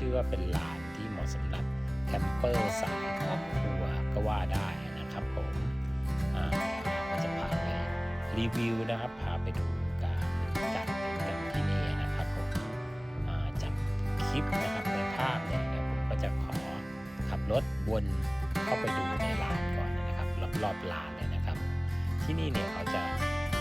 ชื่อว่าเป็นลานที่เหมาะสำหรับแคมเปอร์สายครอบครัวก็ว่าได้นะครับผมอ่าเราจะพาไปรีวิวนะครับพาไปดูการกางเต็นท์กันที่นี่นะครับผมอ่าจากคลิปนะครับในภาพเนี่ยผมก็จะขอขับรถวนเข้าไปดูในลานก่อนนะครับรอบๆลานเลยนะครับ ที่นี่เนี่ยเขาจะ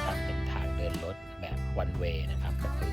ทำเป็นทางเดินรถแบบวันเวนะครับก็คือ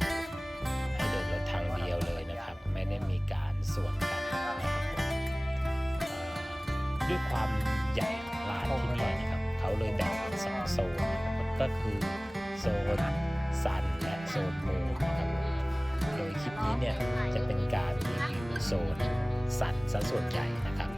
สวนกันนะครับผมเอ่อด้วยความใหญ่ของลานที่นี่นะครับเขาเลยแบ่งเป็นสองโซนนะครับก็คือโซนซันและโซนมูนนะครับผมโดยคลิปนี้เนี่ยจะเป็นการรีวิวโซนซันซะส่วนใหญ่นะครับ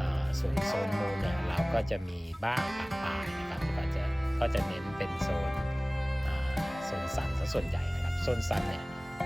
อ่าส่วนโซนมูนเนี่ยเราก็จะมีบ้างปะปายนะครับก็จะก็จะเน้นเป็นโซนอ่าโซนสันซะส่วนใหญ่นะครับโซนสันเนี่ย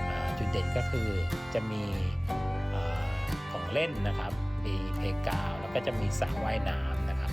อ่าจุดเด่นก็คือจะมีอ่าของ เล่นนะครับมีเพกาวแล้วก็จะมีสระว่ายน้ำนะครับ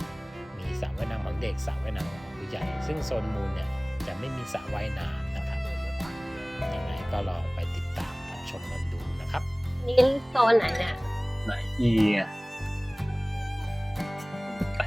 มีสระว่ายน้ำของเด็กสระว่ายน้ำของผู้ใหญ่ ซึ่งโซนมูนเนี่ยจะไม่มีสระว่ายน้ำนะครับยังไงก็ลองไปติดตามรับชมกันดูนะครับ นี่โซนไหนเนี่ยไหนอีอะไป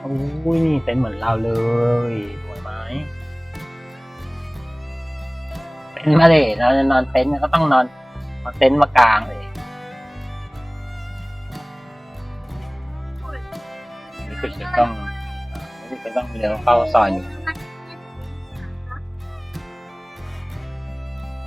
โอ้ยนี่เป็นเหมือนเราเลย สวยไหมเป็นมาเลยเราจะนอนเต็นท์ก็ต้องนอนเอาเต็นท์มากลางเลยนี่คือจะต้องนี่คือต้องเลี้ยวเข้าซอยหนึ่ง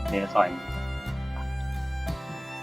เลี้ยวซอยหนึ่ง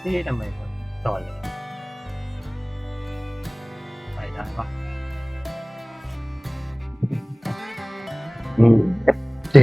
นี่ทำไมซอยเลยไปได้ปะนี่เจ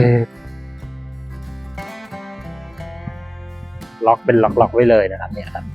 ล็อกเป็นล็อกล็อกๆไว้เลยนะครับเนี่ยครับ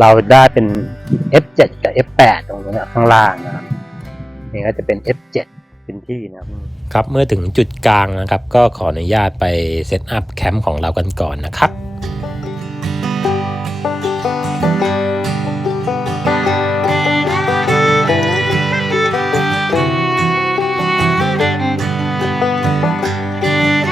เราได้เป็น F7 กับ F8 ตรงนี้นะข้างล่างนะครับนี่ก็จะเป็น F7 เป็นที่นะครับครับเมื่อถึงจุดกลางนะครับ ก็ขออนุญาตไปเซตอัพแคมป์ของเรากันก่อนนะครับ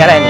นี่อย่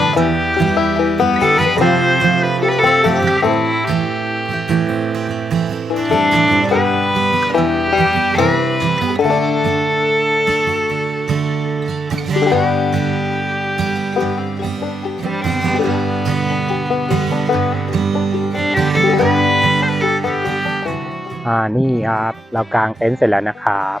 กางเต็นท์เสร็จแล้วนะครับ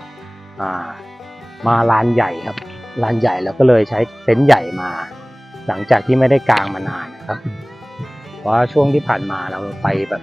ามาลานใหญ่ครับลานใหญ่เราก็เลยใช้เต็นท์ใหญ่มา หลังจากที่ไม่ได้กางมานานนะครับเพราะช่วงที่ผ่านมาเราไปแบบ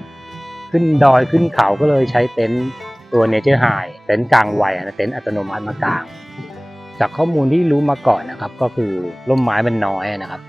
ขึ้นดอยขึ้นเขาก็เลยใช้เต็นท์ตัวเนเจอร์ไฮเต็นท์กลางไวนะเต็นท์อัตโนมัติมากาง จากข้อมูลที่รู้มาก่อนนะครับ ก็คือร่มไม้มันน้อยนะครับ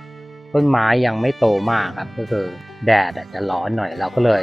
ต้นไม้ยังไม่โตมากครับ ก็คือแดดอาจจะร้อนหน่อยเราก็เลย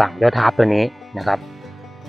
สั่งเจ้าทาร์ปตัวนี้นะครับ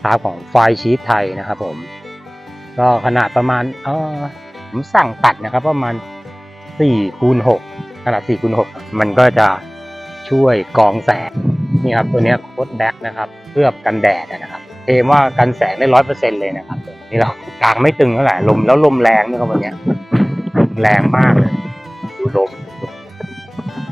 ทาร์ปของไฟชีสไทยนะครับผม ก็ขนาดประมาณเออผมสั่งตัดนะครับ ประมาณ4คูณ6ขนาด4คูณ6มันก็จะช่วยกองแสงนี่ครับตัวนี้โคดแบ็กนะครับเคลือบกันแดดนะครับเทมว่ากันแสงได้ร้อยเปอร์เซ็นเลยนะครับนี่เรากางไม่ตึงเท่าไหร่ลมแล้วลมแรงด้วยครับวันนี้ลมแรงมากเลยดูลม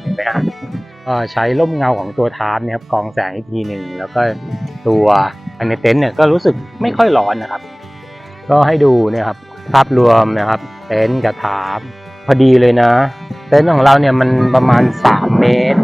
เห็นไหมฮะ ใช้ร่มเงาของตัวทาร์ปเนี่ยครับกองแสงอีกทีหนึ่งแล้วก็ตัวอันในเต็นท์เนี่ยก็รู้สึกไม่ค่อยร้อนนะครับ ก็ให้ดูเนี่ยครับภาพรวมนะครับ เต็นท์กับทาร์ปพอดีเลยนะ เต็นท์ของเราเนี่ยมันประมาณสามเมตร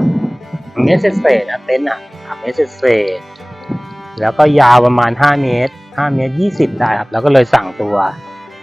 เมตรเศษนะเต็นท์อะสามเมตรเศษแล้วก็ยาวประมาณห้าเมตรห้าเมตรยี่สิบได้ครับ แล้วก็เลยสั่งตัว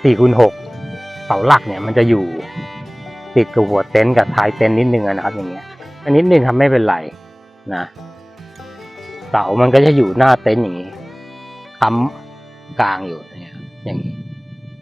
สี่คูณหกเสาหลักเนี่ยมันจะอยู่ติดกับหัวเต็นท์กับท้ายเต็นท์นิดนึงนะครับอย่างเงี้ย อันนิดนึงครับไม่เป็นไรนะเสามันก็จะอยู่หน้าเต็นท์อย่างนี้ค้ำกลางอยู่เนี่ยอย่างนี้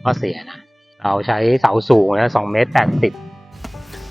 ก็เสียนะเราใช้เสาสูงนะสองเมตรแปดสิบ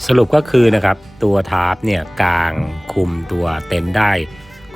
สรุปก็คือนะครับ ตัวทาร์ปเนี่ยกลางคุมตัวเต็นท์ได้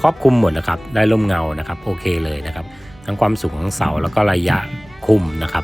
ครอบคลุมหมดนะครับ ได้ร่มเงานะครับ โอเคเลยนะครับ ทั้งความสูงของเสาแล้วก็ระยะคุมนะครับ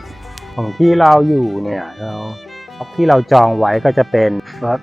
ของที่เราอยู่เนี่ยเราที่เราจองไว้ก็จะเป็น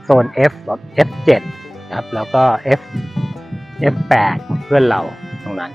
โซน F F7 นะครับ แล้วก็ F F8 เพื่อนเราตรงนั้น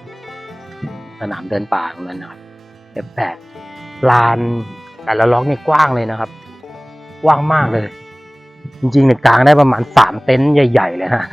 สนามเดินป่าตรงนั้นนะครับ F8 ลานแต่ละล็อกนี่กว้างเลยนะครับ กว้างมากเลย จริงๆเนี่ยกลางได้ประมาณสามเต็นท์ใหญ่ๆเลยฮะ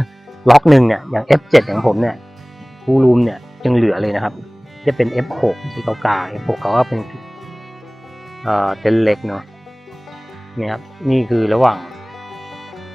ล็อกหนึ่งเนี่ยอย่าง F7 อย่างผมเนี่ยฟูรูมเนี่ยยังเหลือเลยนะครับ จะเป็น F6 ที่เขากา F6 เขาก็เป็นเอ่อเต็นท์เล็กเนาะนี่ครับนี่คือระหว่าง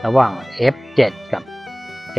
ระหว่าง F7 กับ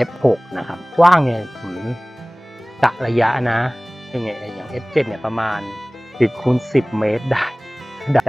F6 นะครับ กว้างเนี่ยผมกะระยะนะยังไงอย่าง F7 เนี่ยประมาณ 10คูณ10 เมตรได้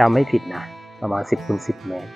จำไม่ผิดนะ ประมาณ 10คูณ10 เมตร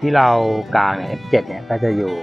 ที่เรากลางเนี่ย F7 เนี่ยก็จะอยู่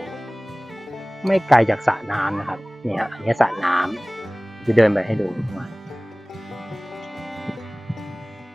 ไม่ไกลจากสระน้ำนะครับเนี่ยฮะอันนี้สระน้ำจะเดินไปให้ดูประมาณ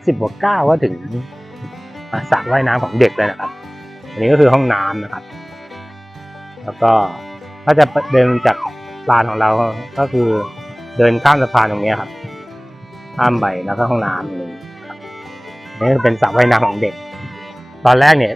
สิบกว่าเก้าวก็ถึงสระว่ายน้ำของเด็กเลยนะครับ อันนี้ก็คือห้องน้ำนะครับ แล้วก็ ถ้าจะเดินจากลานของเราก็คือเดินข้ามสะพานตรงนี้ครับข้ามไปแล้วก็ห้องน้ำอย่งนี่เป็นสระว่ายน้ำของเด็ก ตอนแรกเนี่ย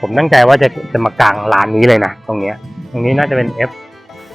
ผมตั้งใจว่าจะจะมากางลานนี้เลยนะตรงเนี้ย ตรงนี้น่าจะเป็น F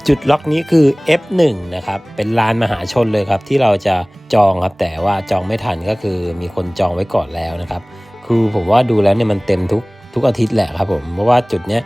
จุดล็อกนี้คือ F1 นะครับ เป็นลานมหาชนเลยครับ ที่เราจะจองครับ แต่ว่าจองไม่ทันก็คือมีคนจองไว้ก่อนแล้วนะครับ คือผมว่าดูแล้วเนี่ยมันเต็มทุกทุกอาทิตย์แหละครับผม เพราะว่าจุดเนี้ย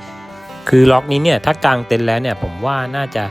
คือล็อกนี้เนี่ยถ้ากางเต็นท์แล้วเนี่ยผมว่าน่าจะ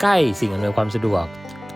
ใกล้สิ่งอำนวยความสะดวก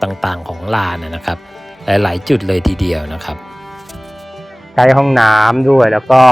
ต่างๆของลานนะครับ หลายๆ จุดเลยทีเดียวนะครับใกล้ห้องน้ำด้วยแล้วก็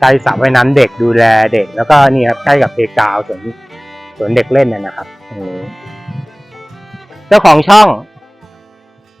ใกล้สระว่ายน้ำเด็กดูแลเด็ก แล้วก็นี่ครับใกล้กับเพกาวสวนสวนเด็กเล่นน่ยนะครับตรงนี้เจ้าของช่อง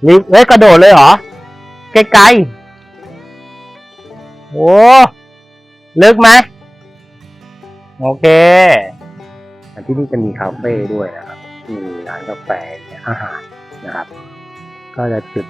รีบเอ้ยกระโดดเลยเหรอไกลๆโอ้ลึกไหม โอเคที่นี่จะมีคาเฟ่ด้วยนะครับ มีร้านกาแฟอาหารนะครับ ก็จะจุด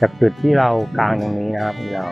จากจุดที่เรากลางตรงนี้นะครับ เรา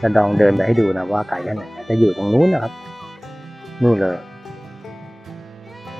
จะลองเดินไปให้ดูนะว่าไกลแค่ไหนจะอยู่ตรงนู้นนะครับ นู่นเลย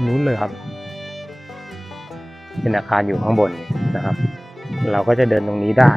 นู้นเลยครับ เป็นอาคารอยู่ข้างบนนะครับ เราก็จะเดินตรงนี้ได้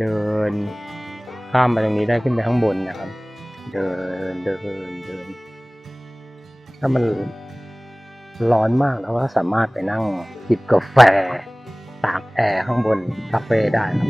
เดินข้ามไปตรงนี้ได้ขึ้นไปข้างบนนะครับ เดินเดินเดินามันร้อนมากเราก็สามารถไปนั่งจิบกาแฟตากแอร์ข้างบนคาเฟ่ได้ครับ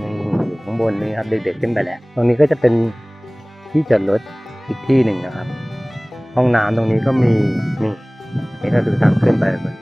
นี่อยู่ข้างบนนี้ครับ เด็กๆขึ้นไปแล้ว ตรงนี้ก็จะเป็นที่จอดรถอีกที่หนึ่งนะครับ ห้องน้ำตรงนี้ก็มีนี่นี่ก็คือทางขึ้นไปบน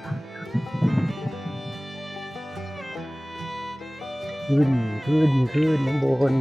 ขึ้นขึ้นขึ้นข้างบน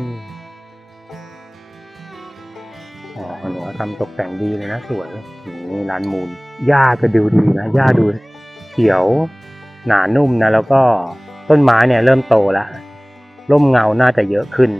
อ๋อหนูทำตกแต่งดีเลยนะสวยนี่ลานมูลหญ้าก็ดูดีนะหญ้าดูเขียว หนานุ่มนะ แล้วก็ต้นไม้เนี่ยเริ่มโตแล้วร่มเงาน่าจะเยอะขึ้น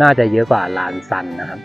น่าจะเยอะกว่าลานซันนะครับ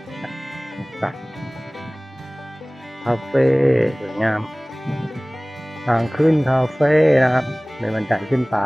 คาเฟ่สวยงาม ทางขึ้นคาเฟ่นะครับเดินบันไดขึ้นไป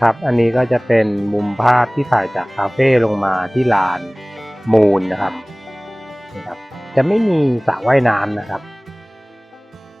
ครับ อันนี้ก็จะเป็นมุมภาพที่ถ่ายจากคาเฟ่ลงมาที่ลานมูลนะครับนี่ครับ จะไม่มีสระว่ายน้ำนะครับ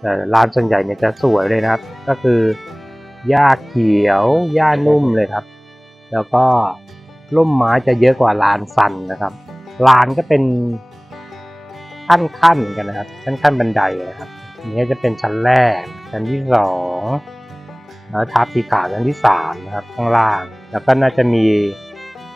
แต่ลานส่วนใหญ่เนี่ยจะสวยเลยนะครับ ก็คือหญ้าเขียวหญ้านุ่มเลยครับ แล้วก็ร่มไม้จะเยอะกว่าลานซันนะครับ ลานก็เป็นขั้นขั้นกันนะครับ ขั้นขั้นบันไดนะครับนนี้จะเป็นชั้นแรก ชั้นที่สอง แล้วทับสีขาวชั้นที่สามนะครับข้างล่าง แล้วก็น่าจะมี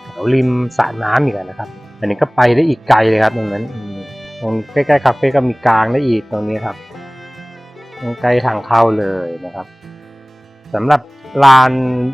แถวริมสระน้ำอีกนะครับ อันนี้ก็ไปได้อีกไกลเลยครับตรงนั้นตรงใกล้ๆคาเฟ่ก็มีกลางได้อีกตรงนี้ครับตรงใกล้ทางเข้าเลยนะครับสำหรับลาน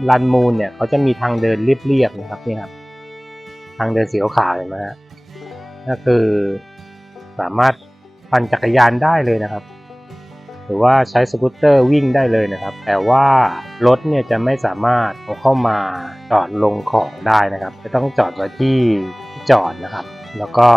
ลานมูลเนี่ยเขาจะมีทางเดินเรียบๆนะครับนี่ครับ ทางเดินสีขาวเห็นไหมฮะก็คือสามารถปั่นจักรยานได้เลยนะครับ หรือว่าใช้สกูตเตอร์วิ่งได้เลยนะครับ แต่ว่ารถเนี่ยจะไม่สามารถเอาเข้ามาจอดลงของได้นะครับ จะต้องจอดไว้ที่ที่จอดนะครับ แล้วก็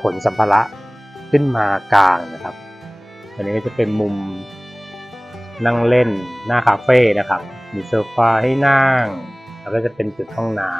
ขนสัมภาระขึ้นมากลางนะครับ อันนี้ก็จะเป็นมุมนั่งเล่นหน้าคาเฟ่นะครับ มีโซฟาให้นั่ง แล้วก็จะเป็นจุดห้องน้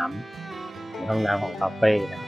ำห้องน้ำของคาเฟ่นะ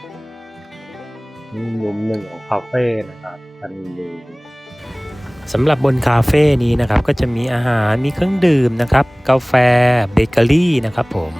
มุมหนึ่งของคาเฟ่นะครับอันนี้ สำหรับบนคาเฟ่นี้นะครับก็จะมีอาหารมีเครื่องดื่มนะครับกาแฟเบเกอรี่นะครับผม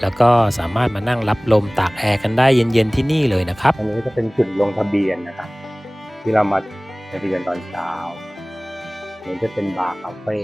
แล้วก็สามารถมานั่งรับลมตากแอร์กันได้เย็นๆที่นี่เลยนะครับอันนี้ก็จะเป็นจุดลงทะเบียนนะครับ ที่เรามาทะเบียนตอนเช้าอันนี้จะเป็นบาร์คาเฟ่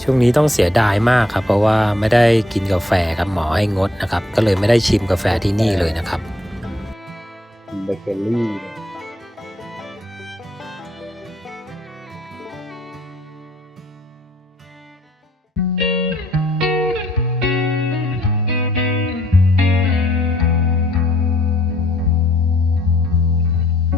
ช่วงนี้ต้องเสียดายมากครับ เพราะว่าไม่ได้กินกาแฟครับหมอให้งดนะครับ ก็เลยไม่ได้ชิมกาแฟที่นี่เลยนะครับเบเกอรี่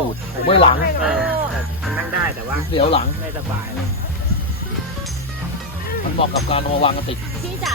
ตูดผมเมื่อยหลังเออมันนั่งได้แต่ว่าเสียวหลังไม่สบายมันเหมาะกับการเอามาวางกระติกพี่จ๋า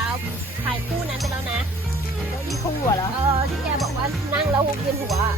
ถ่ายคู่นั้นไปแล้วนะที่คู่เหรอเออที่แกบอกว่านั่งแล้วเวียนหัวอะ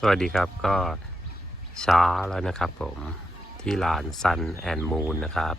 สวัสดีครับก็เช้าแล้วนะครับผมที่ลานซันแอนมูนนะครับ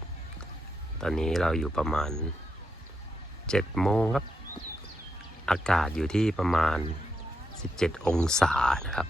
ตอนนี้เราอยู่ประมาณ7โมงครับ อากาศอยู่ที่ประมาณ 17 องศานะครับ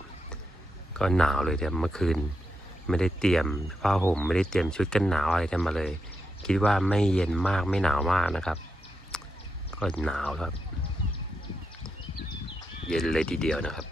ก็หนาวเลยเดี๋ยวเมื่อคืน ไม่ได้เตรียมผ้าห่มไม่ได้เตรียมชุดกันหนาวอะไรกันมาเลย คิดว่าไม่เย็นมากไม่หนาวมากนะครับ ก็หนาวครับ เย็นเลยทีเดียวนะครับ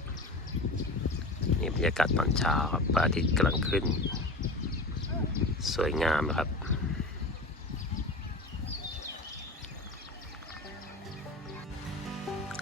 นี่บรรยากาศตอนเช้าครับพระอาทิตย์กำลังขึ้น สวยงามนะครับ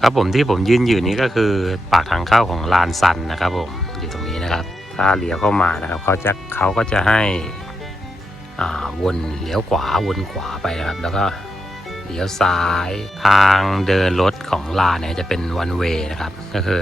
ครับผมที่ผมยืนอยู่นี้ก็คือปากทางเข้าของลานซันนะครับ ผมอยู่ตรงนี้นะครับ ถ้าเลี้ยวเข้ามานะครับเขาจะเขาก็จะให้อ่าวนเลี้ยวขวาวนขวาไปนะครับ แล้วก็เลี้ยวซ้ายทางเดินรถของลานเนี่ยจะเป็นวันเวนะครับ ก็คือ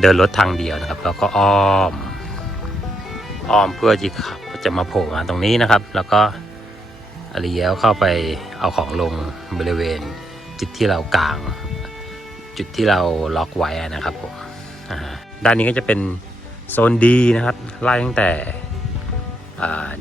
เดินรถทางเดียวนะครับ แล้วก็อ้อม อ้อมเพื่อที่ขับจะมาโผล่มาตรงนี้นะครับ แล้วก็เลี้ยวเข้าไปเอาของลงบริเวณจุดที่เรากาง จุดที่เราล็อกไว้นะครับผมอ่าด้านนี้ก็จะเป็นโซนดีนะครับไล่ตั้งแต่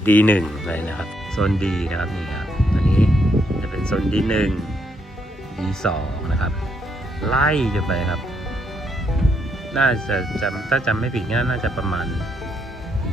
ดีหนึ่งเลยนะครับโซนดีนะครับนี่ครับอันนี้จะเป็นโซนดีหนึ่งดีสองนะครับ ไล่จนไปครับ น่าจะจำถ้าจำไม่ผิดเนี่ยน่าจะประมาณ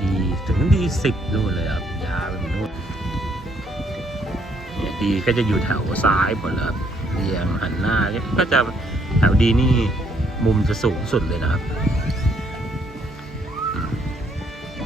ดีถึงดีสิบนู่นเลยครับยาวไปถึงนู่นเนี่ยดีก็จะอยู่แถวซ้ายหมดเลยครับเรียงหันหน้าก็จะแถวดีนี่มุมจะสูงสุดเลยนะครับ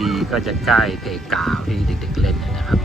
ดีก็จะใกล้เพกาวที่เด็กๆเล่นนะครับ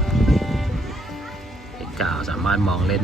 เพกาวสามารถมองเล่น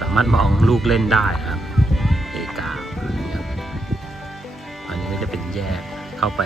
สามารถมองลูกเล่นได้นะครับ แยกเข้าไป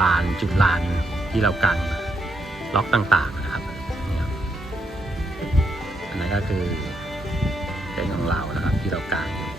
ลานจุดลานที่เรากังล็อกต่างๆนะครับอันนั้นก็คือเป็นของเรานะครับที่เรากางอยู่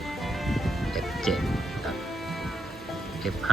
F7 ครับ F5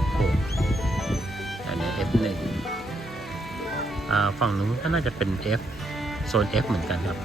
F6 อันนี้ F1 ฝั่งนู้นก็น่าจะเป็น F โซน F เหมือนกันครับ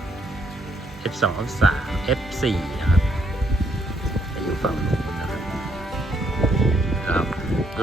F2 F3 F4 นะครับจะอยู่ฝั่งนู้น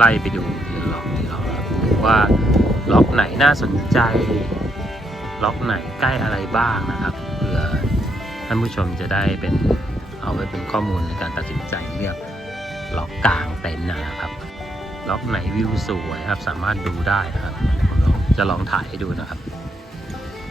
ไล่ไปดูทีละล็อกทีละล็อกครับดูว่าล็อกไหนน่าสนใจ ล็อกไหนใกล้อะไรบ้างนะครับเผื่อท่านผู้ชมจะได้เป็นเอาไว้เป็นข้อมูลในการตัดสินใจเลือกล็อกกลางเต็นท์นะครับล็อกไหนวิวสวยครับ สามารถดูได้นะครับจะลองถ่ายให้ดูนะครับ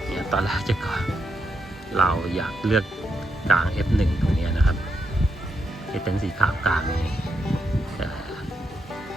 เนี่ยตอนแรกจะก็เราอยากเลือกกลาง F1 ตรงนี้นะครับไอเต็นสีขาวกลางนี่แต่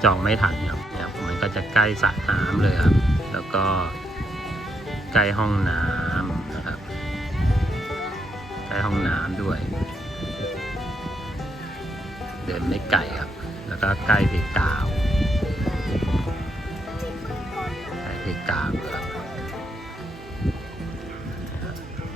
จองไม่ทันครับเนี่ยมันก็จะใกล้สระน้ำเลยครับ แล้วก็ใกล้ห้องน้ำนะครับ ใกล้ห้องน้ำด้วย เดินไม่ไกลครับ แล้วก็ใกล้เพกาวใกล้เพกาวครับ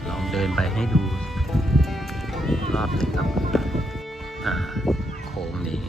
ลองเดินไปให้ดูรอบหนึ่งครับอ่าโค้งนี้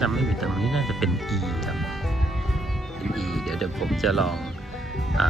จำไม่ผิดตรงนี้น่าจะเป็น E ครับเป็น E เดี๋ยวเดี๋ยวผมจะลองอ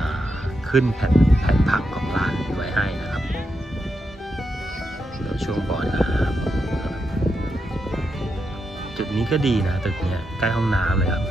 ขึ้นแผ่นแผ่นผังของร้านไว้ให้นะครับเดี๋ยวช่วงบ่อน้ำนะครับจุดนี้ก็ดีนะตึกเนี้ยใกล้ห้องน้ำเลยครับ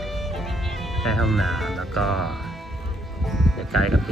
ใกล้ห้องน้ำแล้วก็ใกล้กับเ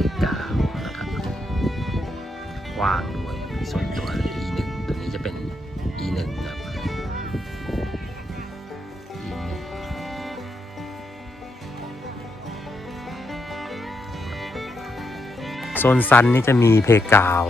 โซนซันนี่จะมีเพกาว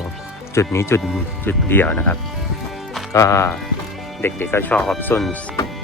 จุดนี้จุดจุดเดียวนะครับ ก็เด็กๆก็ชอบโซน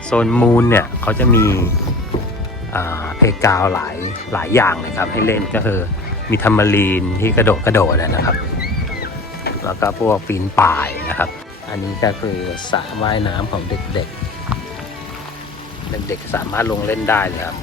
โซนมูนเนี่ยเขาจะมีเพกาวหลายหลายอย่างเลยครับ ให้เล่นก็คือมีทัมมารีนที่กระโดดกระโดดนะครับ แล้วก็พวกปีนป่ายนะครับ อันนี้ก็คือสระว่ายน้ำของเด็กๆ เด็กๆสามารถลงเล่นได้เลยครับ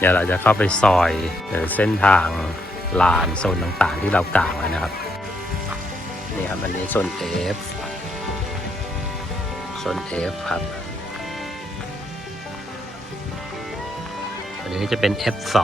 เนี่ยเดี๋ยวเราจะเข้าไปซอยหรือเส้นทางลานโซนต่างๆ ที่เรากางไว้นะครับนี่ครับอันนี้โซน F โซน F ครับอันนี้จะเป็น F2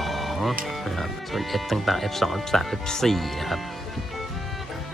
นะครับโซน F ต่างๆ F2 F3 F4 นะครับ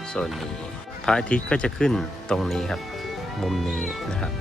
โซนนี้พระอาทิตย์ก็จะขึ้นตรงนี้ครับ มุมนี้นะครับ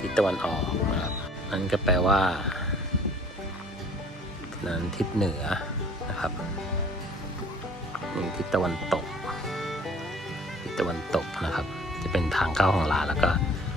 ทิศตะวันออกนะครับนั่นก็แปลว่า นั้นทิศเหนือนะครับนี่ทิศตะวันตก ทิศตะวันตกนะครับ จะเป็นทางเข้าของร้านแล้วก็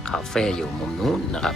คาเฟ่อยู่มุมนู้นนะครับ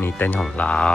นี่เต็นท์ของเรา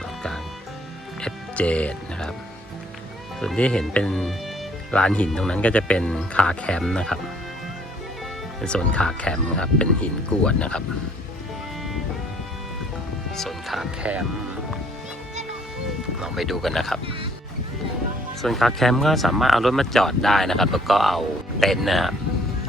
เรากลาง F7 นะครับ ส่วนที่เห็นเป็นลานหินตรงนั้นก็จะเป็นคาแคมป์นะครับ เป็นโซนคาแคมป์ครับ เป็นหินกรวดนะครับโซนคาแคมป์ ลองไปดูกันนะครับ ส่วนคาแคมป์ก็สามารถเอารถมาจอดได้นะครับ แล้วก็เอาเต็นท์นะครับ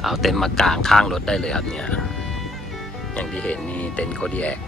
เอาเต็นท์มากางข้างรถได้เลยครับเนี่ย อย่างที่เห็นนี่เต็นท์โคดีแอก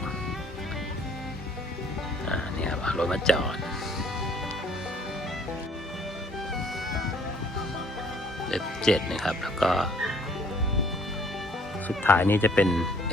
อ่าเนี่ยครับเอารถมาจอด F7 นะครับ แล้วก็ สุดท้ายนี่จะเป็น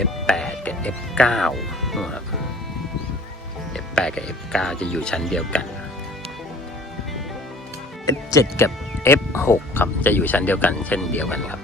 F8 กับ F9 นะครับ F8 กับ F9 จะอยู่ชั้นเดียวกัน F7 กับ F6 ครับจะอยู่ชั้นเดียวกัน เช่นเดียวกันครับ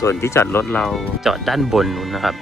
ส่วนที่จอดรถเราจอดด้านบนนู้นนะครับ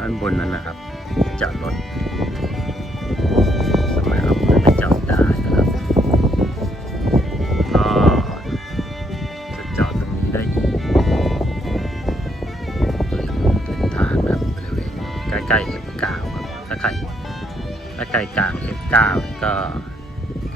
ด้านบนนั้นนะครับจอดรถ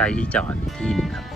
ใกล้ที่จอดที่หนึงครับ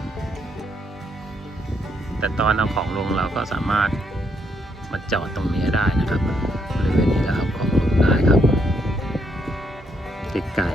แต่ตอนเอาของลงเราก็สามารถมาจอดตรงนี้ได้นะครับบริเวณนี้แล้วเอาของลงได้ครับใกล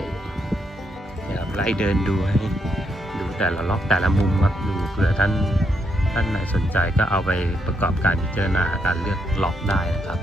ๆนะครับไล่เดินดูให้ดูแต่ละล็อกแต่ละมุมครับดูเผื่อท่านท่านไหนสนใจก็เอาไปประกอบการพิจารณาการเลือกล็อกได้นะครับ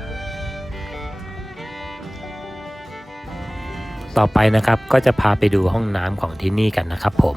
ต่อไปนะครับก็จะพาไปดูห้องน้ำของที่นี่กันนะครับผม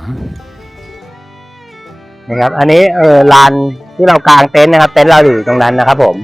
นะครับ อันนี้เออลานที่เรากางเต็นท์นะครับเต็นท์เราอยู่ตรงนั้นนะครับ ผม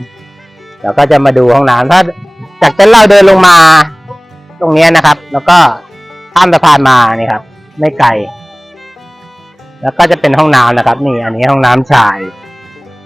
เราก็จะมาดูห้องน้ำถ้าจากเต็นท์เราเดินลงมาตรงนี้นะครับ แล้วก็ข้ามสะพานมานี่ครับ ไม่ไกล แล้วก็จะเป็นห้องน้ำนะครับ นี่ อันนี้ห้องน้ำชาย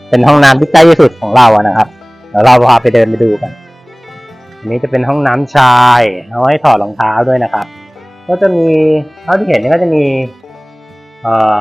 เป็นห้องน้ำที่ใกล้ที่สุดของเราอะนะครับเดี๋ยวเราพาไปเดินไปดูกัน อันนี้จะเป็นห้องน้ำชายเอาไว้ถอดรองเท้าด้วยนะครับ ก็จะมีเท่าที่เห็นเนี่ยก็จะมี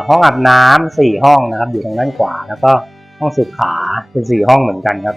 ห้องอาบน้ำสี่ห้องนะครับ อยู่ทางด้านขวา แล้วก็ห้องสุขาเป็นสี่ห้องเหมือนกันครับ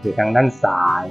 อยู่ทางด้านซ้าย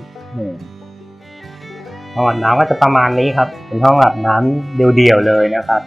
ห้องอาบน้ำก็จะประมาณนี้ครับ เป็นห้องอาบน้ำเดี่ยวๆเลยนะครับ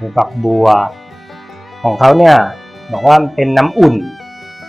มีฝักบัว ของเขาเนี่ย บอกว่าเป็นน้ำอุ่น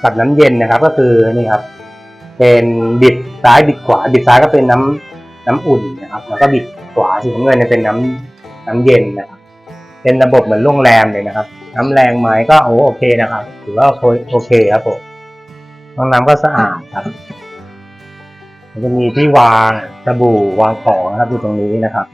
กับน้ำเย็นนะครับ ก็คือนี่ครับ เป็นบิดซ้ายบิดขวา บิดซ้ายก็เป็นน้ำน้ำอุ่นนะครับ แล้วก็บิดขวาสีน้ำเงินเนี่ยเป็นน้ำน้ำเย็นนะครับเป็นระบบเหมือนโรงแรมเลยนะครับ น้ำแรงไหมก็โอโอเคนะครับถือว่าโอเคครับผมห้องน้ำก็สะอาดครับมันจะมีที่วางสบู่วางของนะครับอยู่ตรงนี้นะครับ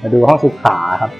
มาดูห้องสุขาครับ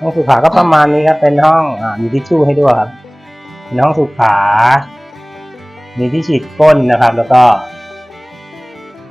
ห้องสุขาก็ประมาณนี้ครับ เป็นห้องอ่ามีทิชชู่ให้ด้วยครับเป็นห้องสุขา มีที่ฉีดก้นนะครับ แล้วก็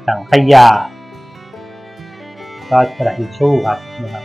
ถังขยะก็กระดาษทิชชู่ครับนะครับ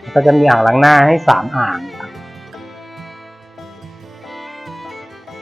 แล้วก็จะมีอ่างล้างหน้าให้สามอ่างครับ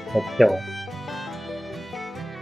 เสร็จจบ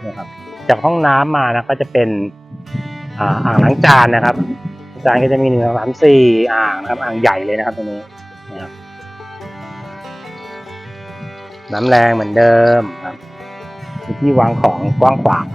นะครับ จากห้องน้ำมานะก็จะเป็นอ่างล้างจานนะครับ จานก็จะมีหนึ่งสองสามสี่อ่างนะครับ อ่างใหญ่เลยนะครับตรงนี้ น้ำแรงเหมือนเดิมครับที่วางของกว้างขวาง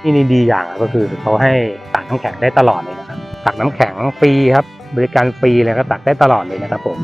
ที่นี่ดีอย่างก็คือเขาให้ตักน้ำแข็งได้ตลอดเลยนะครับตักน้ำแข็งฟรีครับ บริการฟรีเลยก็ตักได้ตลอดเลยนะครับผม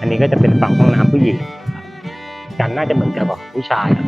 อันนี้ก็จะเป็นฝั่งห้องน้ำผู้หญิงกันน่าจะเหมือนกับของผู้ชายครับ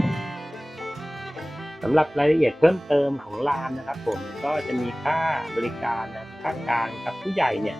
สำหรับรายละเอียดเพิ่มเติมของลานนะครับ ผมก็จะมีค่าบริการนะค่ากลางครับผู้ใหญ่เนี่ย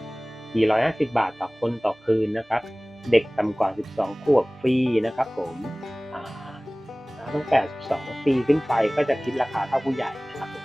450 บาทต่อคนต่อคืนนะครับ เด็กต่ำกว่า 12 ขวบฟรีนะครับผมตั้งแต่ 12 ปีขึ้นไปก็จะคิดราคาเท่าผู้ใหญ่นะครับผม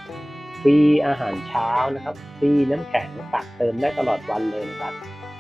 ฟรีอาหารเช้านะครับฟรีน้ำแข็งตักเติมได้ตลอดวันเลยนะครับ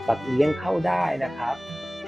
สัตว์เลี้ยงเข้าได้นะครับ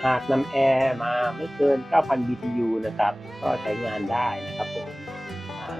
หากนำแอร์มาไม่เกิน 9,000 BTU นะครับ ก็ใช้งานได้นะครับผม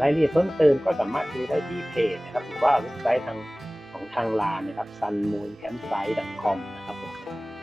รายละเอียดเพิ่มเติมก็สามารถดูได้ที่เพจนะครับหรือว่าเว็บไซต์ทางของทางลานนะครับ sunmooncampsite.com นะครับผม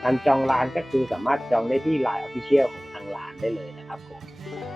การจองร้านก็คือสามารถจองได้ที่ Line Official ของทางร้านได้เลยนะครับผม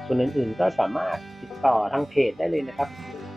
ส่วนอื่นๆก็สามารถติดต่อทางเพจได้เลยนะครับ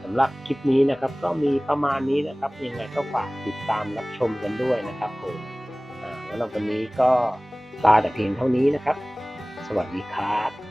สำหรับคลิปนี้นะครับก็มีประมาณนี้นะครับยังไงก็ฝากติดตามรับชมกันด้วยนะครับผมแล้ววันนี้ก็ลาแต่เพียงเท่านี้นะครับ สวัสดีครับ